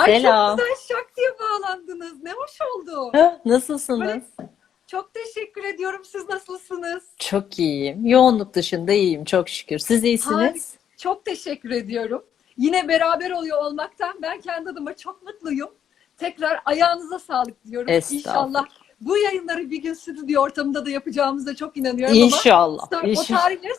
Ay Selam. çok güzel şak diye bağlandınız. Ne hoş oldu. Ha, Nasılsınız? Böyle- Çok teşekkür ediyorum. Siz nasılsınız? Çok iyiyim. Yoğunluk dışında iyiyim çok şükür. Siz iyisiniz? Çok teşekkür ediyorum. Yine beraber oluyor olmaktan ben kendi adıma çok mutluyum. Tekrar ayağınıza sağlık diyorum. İnşallah bu yayınları bir gün stüdyo ortamında da yapacağımıza çok inanıyorum ama İnşallah. Sonra O tarihleri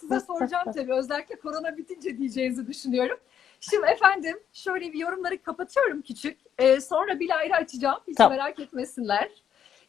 size soracağım tabii. Özellikle korona bitince diyeceğinizi düşünüyorum. Şimdi efendim şöyle bir yorumları kapatıyorum küçük. Ee, sonra bir ayrı açacağım. Hiç Tamam. merak etmesinler.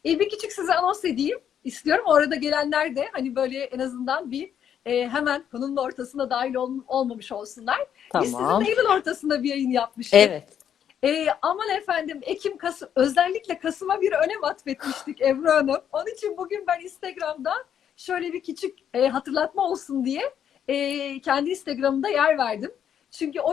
Ee, bir küçük size anons edeyim istiyorum. Orada gelenler de hani böyle en azından bir e, hemen konunun ortasına dahil ol- olmamış olsunlar. Biz Tamam. sizinle Eylül ortasında bir yayın yapmıştık. Evet. Ee, aman efendim Ekim, Kasım özellikle Kasım'a bir önem atfetmiştik Ebru Hanım. Onun için bugün ben Instagram'da şöyle bir küçük e, hatırlatma olsun diye e, kendi Instagram'ımda yer verdim. Çünkü o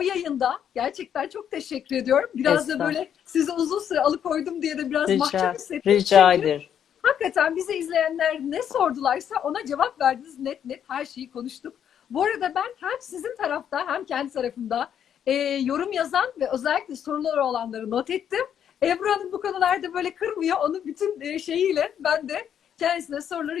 yayında gerçekten çok teşekkür ediyorum. Biraz da böyle sizi uzun süre alıkoydum diye de biraz Rica, mahcup hissettim. rica ederim. Hakikaten bize izleyenler ne sordularsa ona cevap verdiniz. Net net her şeyi konuştuk. Bu arada ben hem sizin tarafta hem kendi tarafımda e, yorum yazan ve özellikle soruları olanları not ettim. Ebru Hanım bu konularda böyle kırmıyor. Onun bütün e, şeyiyle ben de kendisine soruları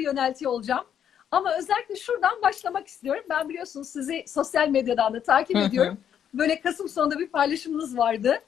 yöneltiyor olacağım. Ama özellikle şuradan başlamak istiyorum. Ben biliyorsunuz sizi sosyal medyadan da takip ediyorum. Böyle Kasım sonunda bir paylaşımınız vardı.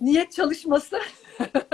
Niyet çalışması.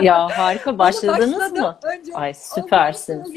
Ya harika başladınız mı? Önce Ay süpersiniz.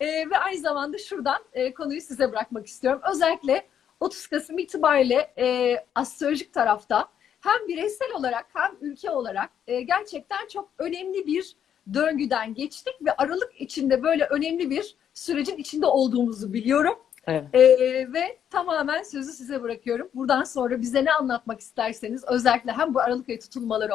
Ee, ve aynı zamanda şuradan e, konuyu size bırakmak istiyorum. Özellikle 30 Kasım itibariyle e, astrolojik tarafta hem bireysel olarak hem ülke olarak e, gerçekten çok önemli bir döngüden geçtik ve Aralık içinde böyle önemli bir sürecin içinde olduğumuzu biliyorum. Evet. Ee, ve tamamen sözü size bırakıyorum. Buradan sonra bize ne anlatmak isterseniz özellikle hem bu Aralık ayı tutulmaları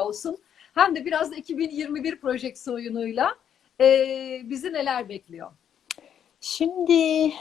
olsun hem de biraz da 2021 projeksiyonuyla e, bizi neler bekliyor? Şimdi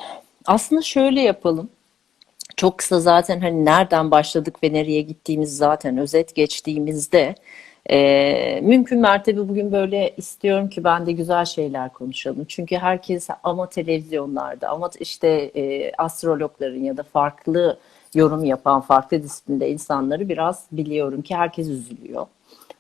aslında şöyle yapalım. Çok kısa zaten hani nereden başladık ve nereye gittiğimiz zaten özet geçtiğimizde e, mümkün mertebe bugün böyle istiyorum ki ben de güzel şeyler konuşalım. Çünkü herkes ama televizyonlarda ama işte e, astrologların ya da farklı yorum yapan farklı disiplinde insanları biraz biliyorum ki herkes üzülüyor.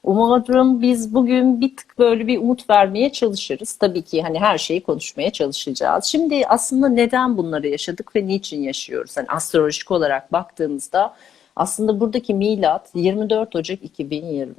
Umarım biz bugün bir tık böyle bir umut vermeye çalışırız. Tabii ki hani her şeyi konuşmaya çalışacağız. Şimdi aslında neden bunları yaşadık ve niçin yaşıyoruz? Hani astrolojik olarak baktığımızda aslında buradaki milat 24 Ocak 2020.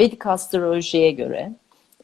Vedik astrolojiye göre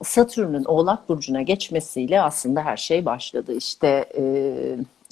Satürn'ün Oğlak Burcu'na geçmesiyle aslında her şey başladı. İşte e,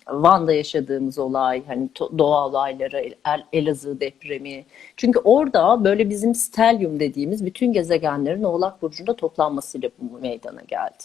Van'da yaşadığımız olay, hani doğa olayları, El- Elazığ depremi. Çünkü orada böyle bizim stelyum dediğimiz bütün gezegenlerin Oğlak Burcu'nda toplanmasıyla bu meydana geldi.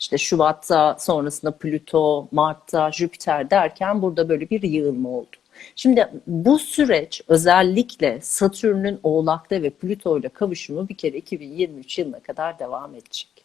İşte Şubat'ta sonrasında Plüto, Mart'ta Jüpiter derken burada böyle bir yığılma oldu. Şimdi bu süreç özellikle Satürn'ün Oğlak'ta ve Plüto ile kavuşumu bir kere 2023 yılına kadar devam edecek.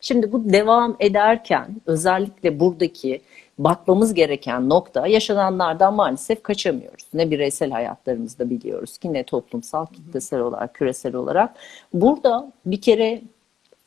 Şimdi bu devam ederken özellikle buradaki bakmamız gereken nokta yaşananlardan maalesef kaçamıyoruz. Ne bireysel hayatlarımızda biliyoruz ki ne toplumsal, kitlesel olarak, küresel olarak. Burada bir kere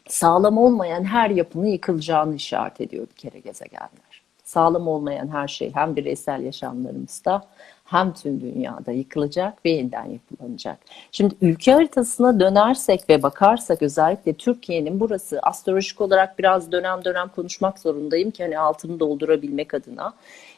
sağlam olmayan her yapının yıkılacağını işaret ediyor bir kere gezegenler. Sağlam olmayan her şey hem bireysel yaşamlarımızda hem tüm dünyada yıkılacak ve yeniden yapılanacak. Şimdi ülke haritasına dönersek ve bakarsak özellikle Türkiye'nin burası astrolojik olarak biraz dönem dönem konuşmak zorundayım ki hani altını doldurabilmek adına.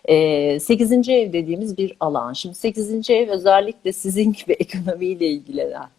Ee, 8. ev dediğimiz bir alan. Şimdi 8. ev özellikle sizin gibi ekonomiyle ilgilenen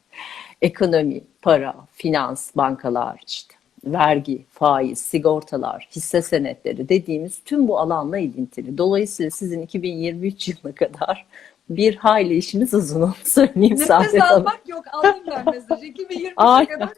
ekonomi, para, finans, bankalar, işte vergi, faiz, sigortalar, hisse senetleri dediğimiz tüm bu alanla ilintili. Dolayısıyla sizin 2023 yılına kadar bir hayli işiniz uzun onu söyleyeyim Nefes Saadet almak yok. Aldım ben mesajı. 2023'e Aynen. kadar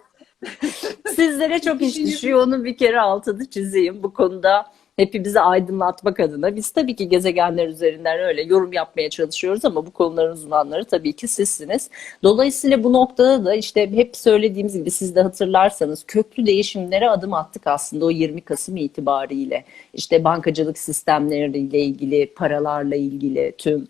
Sizlere çok iş düşüyor onu bir kere altını çizeyim. Bu konuda hepimizi aydınlatmak adına biz tabii ki gezegenler üzerinden öyle yorum yapmaya çalışıyoruz ama bu konuların uzmanları tabii ki sizsiniz. Dolayısıyla bu noktada da işte hep söylediğimiz gibi siz de hatırlarsanız köklü değişimlere adım attık aslında o 20 Kasım itibariyle. İşte bankacılık sistemleriyle ilgili, paralarla ilgili tüm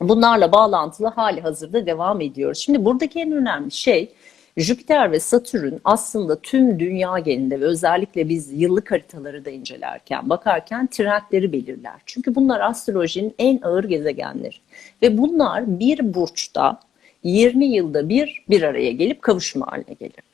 bunlarla bağlantılı hali hazırda devam ediyoruz. Şimdi buradaki en önemli şey Jüpiter ve Satürn aslında tüm dünya genelinde ve özellikle biz yıllık haritaları da incelerken, bakarken trendleri belirler. Çünkü bunlar astrolojinin en ağır gezegenleri. Ve bunlar bir burçta 20 yılda bir bir araya gelip kavuşma haline gelirler.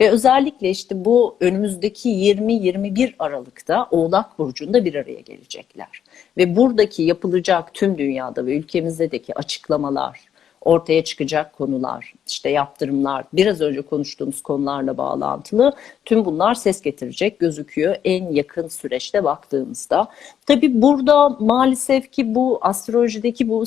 Ve özellikle işte bu önümüzdeki 20-21 Aralık'ta Oğlak Burcu'nda bir araya gelecekler. Ve buradaki yapılacak tüm dünyada ve ülkemizdeki açıklamalar, ortaya çıkacak konular, işte yaptırımlar, biraz önce konuştuğumuz konularla bağlantılı tüm bunlar ses getirecek gözüküyor en yakın süreçte baktığımızda. Tabii burada maalesef ki bu astrolojideki bu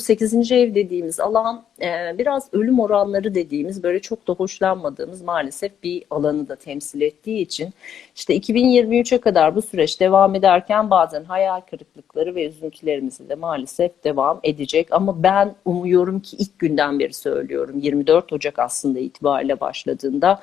8. ev dediğimiz alan e, biraz ölüm oranları dediğimiz böyle çok da hoşlanmadığımız maalesef bir alanı da temsil ettiği için işte 2023'e kadar bu süreç devam ederken bazen hayal kırıklıkları ve üzüntülerimizi de maalesef devam edecek. Ama ben umuyorum ki ilk günden beri söylüyorum 24 Ocak aslında itibariyle başladığında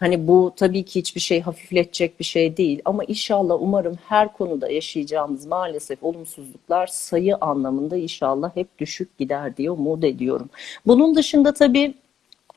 Hani bu tabii ki hiçbir şey hafifletecek bir şey değil ama inşallah umarım her konuda yaşayacağımız maalesef olumsuzluklar sayı anlamında inşallah hep düşük gider diye umut ediyorum. Bunun dışında tabii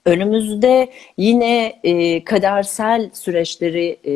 Önümüzde yine e, kadersel süreçleri e,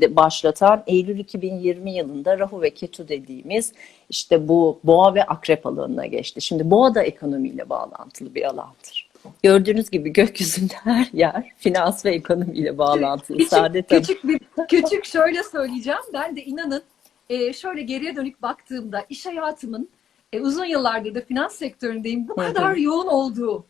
de başlatan Eylül 2020 yılında Rahu ve Ketu dediğimiz işte bu boğa ve akrep alanına geçti. Şimdi boğa da ekonomiyle bağlantılı bir alandır. Gördüğünüz gibi gökyüzünde her yer finans ve ekonomiyle bağlantılı. Küçük, Saadet küçük bir küçük şöyle söyleyeceğim. Ben de inanın e, şöyle geriye dönük baktığımda iş hayatımın e, uzun yıllardır da finans sektöründeyim. Bu kadar yoğun olduğu.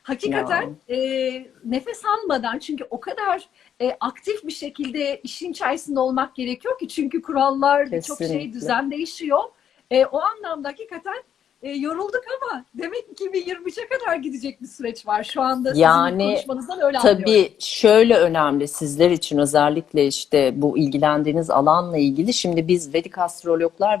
Hakikaten Ya. e, nefes almadan çünkü o kadar e, aktif bir şekilde işin içerisinde olmak gerekiyor ki çünkü kurallar birçok şey düzen değişiyor. E, o anlamda hakikaten e, yorulduk ama demek ki 2023'e kadar gidecek bir süreç var. Şu anda sizin Yani konuşmanızdan öyle anlıyorum. Tabii şöyle önemli sizler için özellikle işte bu ilgilendiğiniz alanla ilgili. Şimdi biz Vedik astrologlar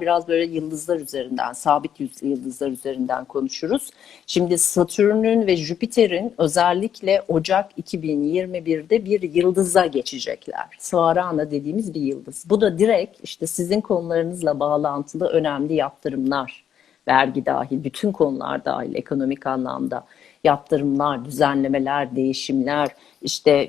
biraz böyle yıldızlar üzerinden, sabit yıldızlar üzerinden konuşuruz. Şimdi Satürn'ün ve Jüpiter'in özellikle Ocak 2021'de bir yıldıza geçecekler. Svarana dediğimiz bir yıldız. Bu da direkt işte sizin konularınızla bağlantılı önemli yaptırımlar vergi dahil, bütün konular dahil ekonomik anlamda yaptırımlar, düzenlemeler, değişimler, işte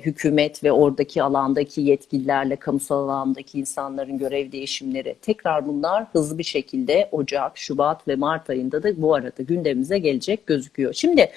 hükümet ve oradaki alandaki yetkililerle kamusal alandaki insanların görev değişimleri. Tekrar bunlar hızlı bir şekilde Ocak, Şubat ve Mart ayında da bu arada gündemimize gelecek gözüküyor. Şimdi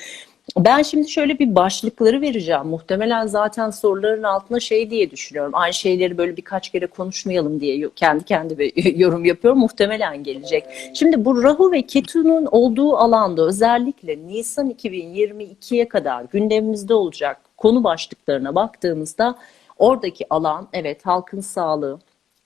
ben şimdi şöyle bir başlıkları vereceğim. Muhtemelen zaten soruların altına şey diye düşünüyorum. Aynı şeyleri böyle birkaç kere konuşmayalım diye kendi kendime yorum yapıyorum. Muhtemelen gelecek. Şimdi bu Rahu ve Ketu'nun olduğu alanda özellikle Nisan 2022'ye kadar gündemimizde olacak konu başlıklarına baktığımızda oradaki alan evet halkın sağlığı,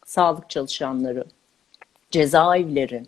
sağlık çalışanları, cezaevleri,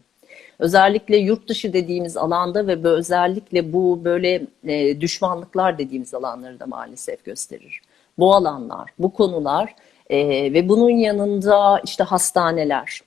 Özellikle yurt dışı dediğimiz alanda ve özellikle bu böyle e, düşmanlıklar dediğimiz alanları da maalesef gösterir. Bu alanlar, bu konular e, ve bunun yanında işte hastaneler.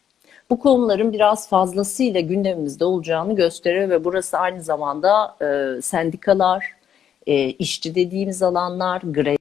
Bu konuların biraz fazlasıyla gündemimizde olacağını gösteriyor ve burası aynı zamanda e, sendikalar, işçi dediğimiz alanlar, grev.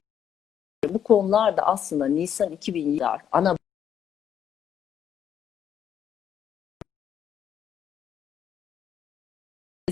Bu konular da aslında Nisan 2020 ana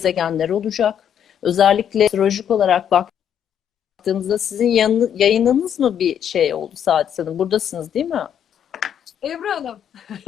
gezegenler olacak. Özellikle astrolojik olarak baktığımızda sizin yanı- yayınınız mı bir şey oldu Saadet Hanım? Buradasınız değil mi? Ebru Hanım,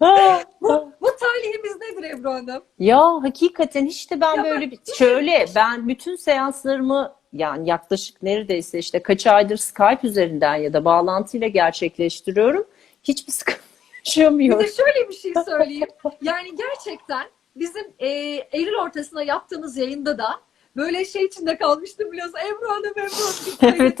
bu, bu talihimiz nedir Ebru Hanım? Ya hakikaten hiç de ben Ya böyle bir şöyle ben bütün seanslarımı yani yaklaşık neredeyse işte kaç aydır Skype üzerinden ya da bağlantıyla gerçekleştiriyorum. Hiçbir sıkıntı Bir yaşamıyorum. de şöyle bir şey söyleyeyim. Yani gerçekten bizim e, Eylül ortasına yaptığımız yayında da böyle şey içinde kalmıştım biliyorsun. Ebru Hanım, Ebru Hanım. Evet,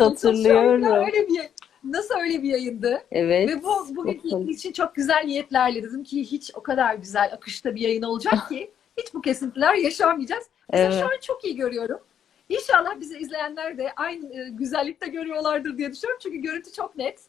hatırlıyorum. Öyle bir, nasıl öyle bir yayındı? Evet. Ve bu bugün bakalım. için çok güzel niyetlerle dedim ki hiç o kadar güzel akışta bir yayın olacak ki hiç bu kesintiler yaşamayacağız. Evet. şu an çok iyi görüyorum. İnşallah bizi izleyenler de aynı e, güzellikte görüyorlardır diye düşünüyorum. Çünkü görüntü çok net.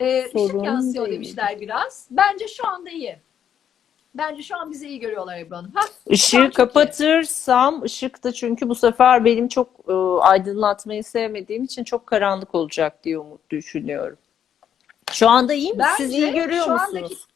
Ee, ışık yansıyor değil. demişler biraz. Bence şu anda iyi. Bence şu an bizi iyi görüyorlar Ebru Hanım. Ha, Şu an Işığı kapatırsam ışık da çünkü bu sefer benim çok e, aydınlatmayı sevmediğim için çok karanlık olacak diye umut düşünüyorum. Şu anda iyi mi? Siz iyi görüyor şu andaki- musunuz?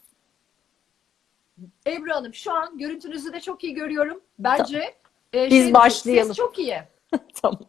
Ebru Hanım şu an görüntünüzü de çok iyi görüyorum. Bence e, Biz şey- başlayalım. Ses çok iyi. Tamam.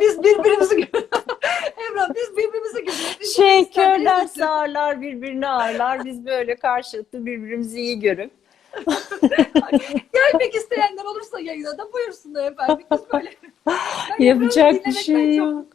Biz birbirimizi görüyoruz. Ebru Hanım biz birbirimizi görüyoruz. Şey körler sağırlar birbirini ağırlar. Biz böyle karşılıklı birbirimizi iyi görüp. Gelmek isteyenler olursa yayına da buyursunlar efendim. Biz böyle. Ben Yapacak bir şey yok.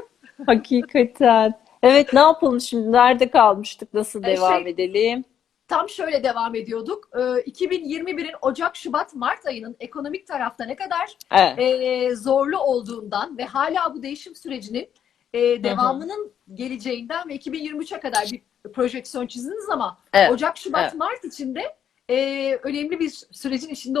Hakikaten. Evet ne yapalım şimdi? Nerede kalmıştık? Nasıl Ee, devam şey- edelim? Tam şöyle devam ediyorduk. Ee, 2021'in Ocak, Şubat, Mart ayının ekonomik tarafta ne kadar Evet. e, zorlu olduğundan ve hala bu değişim sürecinin e, devamının geleceğinden ve 2023'e kadar bir projeksiyon çizdiniz ama Evet. Ocak, Şubat, Evet. Mart içinde e, önemli bir sürecin içinde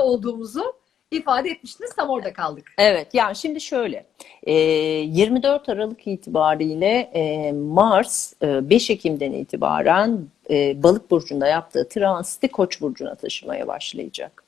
olduğumuzu ifade etmiştiniz. Tam orada kaldık. Evet, yani şimdi şöyle, e, 24 Aralık itibariyle e, Mars e, 5 Ekim'den itibaren Balık burcunda yaptığı transiti Koç burcuna taşımaya başlayacak.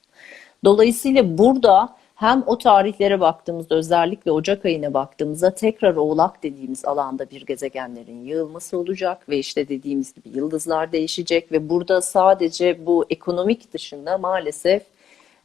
Dolayısıyla burada hem o tarihlere baktığımızda özellikle Ocak ayına baktığımızda tekrar Oğlak dediğimiz alanda bir gezegenlerin yığılması olacak ve işte dediğimiz gibi yıldızlar değişecek ve burada sadece bu ekonomik dışında maalesef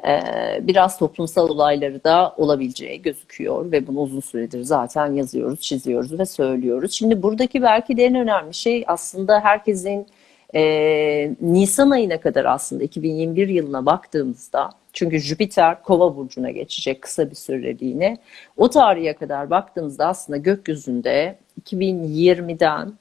e, biraz toplumsal olayları da olabileceği gözüküyor ve bunu uzun süredir zaten yazıyoruz, çiziyoruz ve söylüyoruz. Şimdi buradaki belki de en önemli şey aslında herkesin e, Nisan ayına kadar aslında 2021 yılına baktığımızda çünkü Jüpiter Kova burcuna geçecek kısa bir süreliğine. O tarihe kadar baktığımızda aslında gökyüzünde 2020'den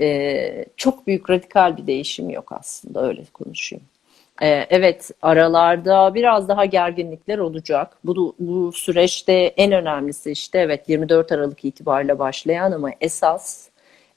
e, çok büyük radikal bir değişim yok aslında öyle konuşayım. Ee, Evet, aralarda biraz daha gerginlikler olacak. Bu, bu süreçte en önemlisi işte evet 24 Aralık itibariyle başlayan ama esas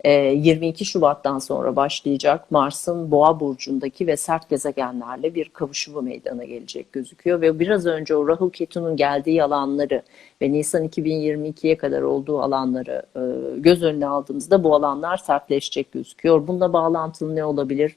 e, 22 Şubat'tan sonra başlayacak Mars'ın Boğa burcundaki ve sert gezegenlerle bir kavuşumu meydana gelecek gözüküyor ve biraz önce o Rahu Ketu'nun geldiği alanları ve Nisan 2022'ye kadar olduğu alanları e, göz önüne aldığımızda bu alanlar sertleşecek gözüküyor. Bununla bağlantılı ne olabilir?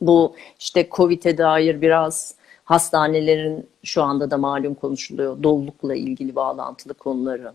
Bu işte Covid'e dair biraz hastanelerin şu anda da malum konuşuluyor dolulukla ilgili bağlantılı konuları.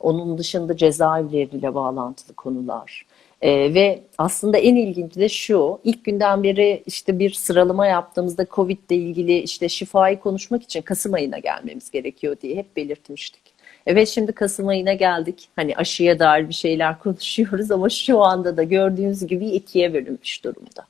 Onun dışında cezaevleriyle bağlantılı konular. Ee, ve aslında en ilginci de şu, ilk günden beri işte bir sıralama yaptığımızda Covid ile ilgili işte şifayı konuşmak için Kasım ayına gelmemiz gerekiyor diye hep belirtmiştik. Evet şimdi Kasım ayına geldik. Hani aşıya dair bir şeyler konuşuyoruz ama şu anda da gördüğünüz gibi ikiye bölünmüş durumda.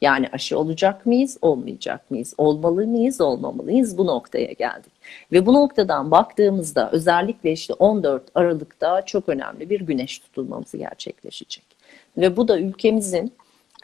Yani aşı olacak mıyız, olmayacak mıyız? Olmalı mıyız, olmamalıyız? Bu noktaya geldik. Ve bu noktadan baktığımızda özellikle işte 14 Aralık'ta çok önemli bir güneş tutulmamız gerçekleşecek. Ve bu da ülkemizin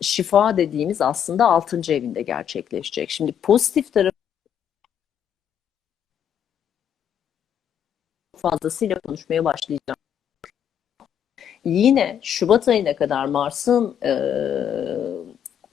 şifa dediğimiz aslında 6. evinde gerçekleşecek. Şimdi pozitif tarafı fazlasıyla konuşmaya başlayacağım. Yine Şubat ayına kadar Mars'ın e,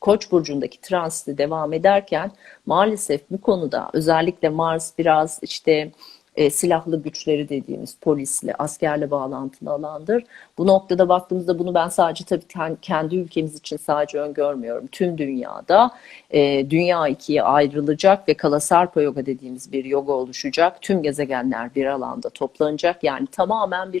Koç burcundaki transiti devam ederken maalesef bu konuda özellikle Mars biraz işte e, silahlı güçleri dediğimiz polisle, askerle bağlantılı alandır. Bu noktada baktığımızda bunu ben sadece tabii ken- kendi ülkemiz için sadece öngörmüyorum. Tüm dünyada e, dünya ikiye ayrılacak ve Kalasarpa yoga dediğimiz bir yoga oluşacak. Tüm gezegenler bir alanda toplanacak. Yani tamamen bir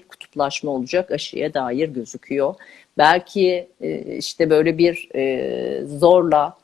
kutuplaşma olacak aşıya dair gözüküyor. Belki e, işte böyle bir e, zorla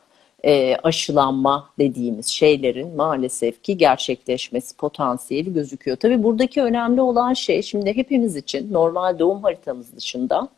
e, aşılanma dediğimiz şeylerin maalesef ki gerçekleşmesi potansiyeli gözüküyor. Tabii buradaki önemli olan şey şimdi hepimiz için normal doğum haritamız dışında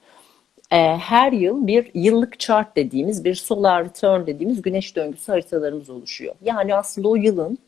e, her yıl bir yıllık chart dediğimiz bir solar return dediğimiz güneş döngüsü haritalarımız oluşuyor. Yani aslında o yılın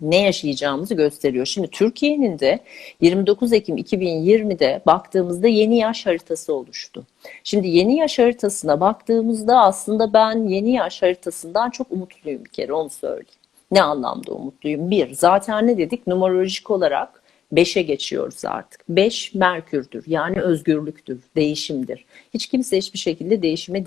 ne yaşayacağımızı gösteriyor. Şimdi Türkiye'nin de 29 Ekim 2020'de baktığımızda yeni yaş haritası oluştu. Şimdi yeni yaş haritasına baktığımızda aslında ben yeni yaş haritasından çok umutluyum bir kere onu söyleyeyim. Ne anlamda umutluyum? Bir, zaten ne dedik? Numerolojik olarak 5'e geçiyoruz artık. 5 Merkür'dür. Yani özgürlüktür, değişimdir. Hiç kimse hiçbir şekilde değişime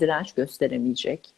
direnç gösteremeyecek.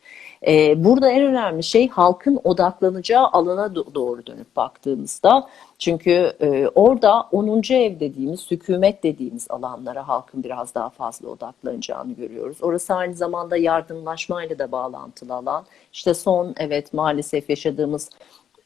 Ee, burada en önemli şey halkın odaklanacağı alana do- doğru dönüp baktığımızda. Çünkü e, orada 10. ev dediğimiz, hükümet dediğimiz alanlara halkın biraz daha fazla odaklanacağını görüyoruz. Orası aynı zamanda yardımlaşmayla da bağlantılı alan. İşte son evet maalesef yaşadığımız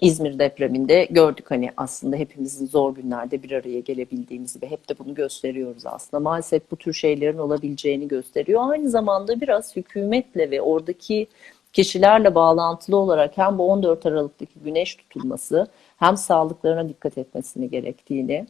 İzmir depreminde gördük hani aslında hepimizin zor günlerde bir araya gelebildiğimizi ve hep de bunu gösteriyoruz aslında. Maalesef bu tür şeylerin olabileceğini gösteriyor. Aynı zamanda biraz hükümetle ve oradaki kişilerle bağlantılı olarak hem bu 14 Aralık'taki güneş tutulması hem sağlıklarına dikkat etmesini gerektiğini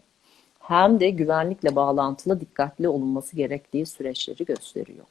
hem de güvenlikle bağlantılı dikkatli olunması gerektiği süreçleri gösteriyor.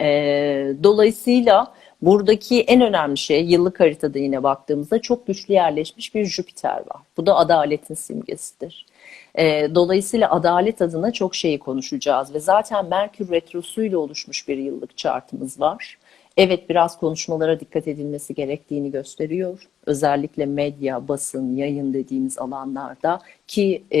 Ee, dolayısıyla Buradaki en önemli şey yıllık haritada yine baktığımızda çok güçlü yerleşmiş bir Jüpiter var. Bu da adaletin simgesidir. E, dolayısıyla adalet adına çok şeyi konuşacağız ve zaten Merkür Retrosu'yla oluşmuş bir yıllık chartımız var. Evet biraz konuşmalara dikkat edilmesi gerektiğini gösteriyor. Özellikle medya, basın, yayın dediğimiz alanlarda ki e,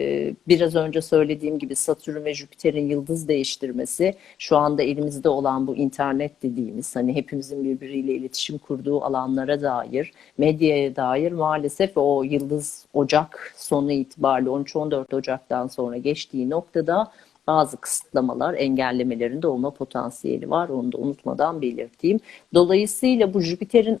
biraz önce söylediğim gibi Satürn ve Jüpiter'in yıldız değiştirmesi şu anda elimizde olan bu internet dediğimiz hani hepimizin birbiriyle iletişim kurduğu alanlara dair, medyaya dair maalesef o yıldız Ocak sonu itibariyle 13-14 Ocak'tan sonra geçtiği noktada bazı kısıtlamalar, engellemelerin de olma potansiyeli var. Onu da unutmadan belirteyim. Dolayısıyla bu Jüpiter'in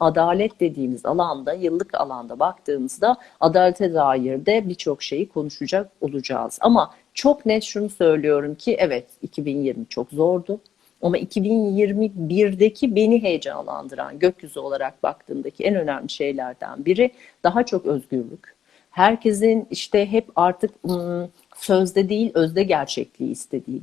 adalet dediğimiz alanda, yıllık alanda baktığımızda adalete dair de birçok şeyi konuşacak olacağız. Ama çok net şunu söylüyorum ki evet 2020 çok zordu. Ama 2021'deki beni heyecanlandıran gökyüzü olarak baktığımdaki en önemli şeylerden biri daha çok özgürlük. Herkesin işte hep artık ım, sözde değil özde gerçekliği istediği,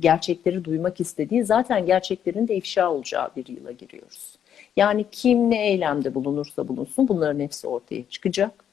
gerçekleri duymak istediği zaten gerçeklerin de ifşa olacağı bir yıla giriyoruz. Yani kim ne eylemde bulunursa bulunsun bunların hepsi ortaya çıkacak.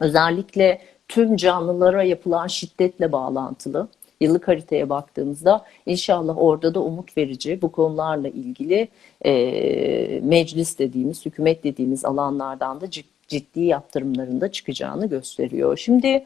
Özellikle tüm canlılara yapılan şiddetle bağlantılı yıllık haritaya baktığımızda inşallah orada da umut verici bu konularla ilgili e, meclis dediğimiz, hükümet dediğimiz alanlardan da ciddi yaptırımların da çıkacağını gösteriyor. Şimdi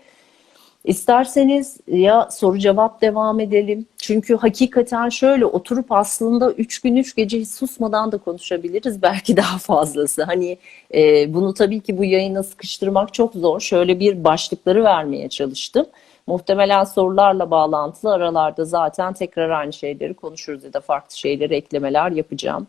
İsterseniz ya soru cevap devam edelim. Çünkü hakikaten şöyle oturup aslında üç gün üç gece hiç susmadan da konuşabiliriz. Belki daha fazlası. Hani e, bunu tabii ki bu yayına sıkıştırmak çok zor. Şöyle bir başlıkları vermeye çalıştım. Muhtemelen sorularla bağlantılı aralarda zaten tekrar aynı şeyleri konuşuruz ya da farklı şeyleri eklemeler yapacağım.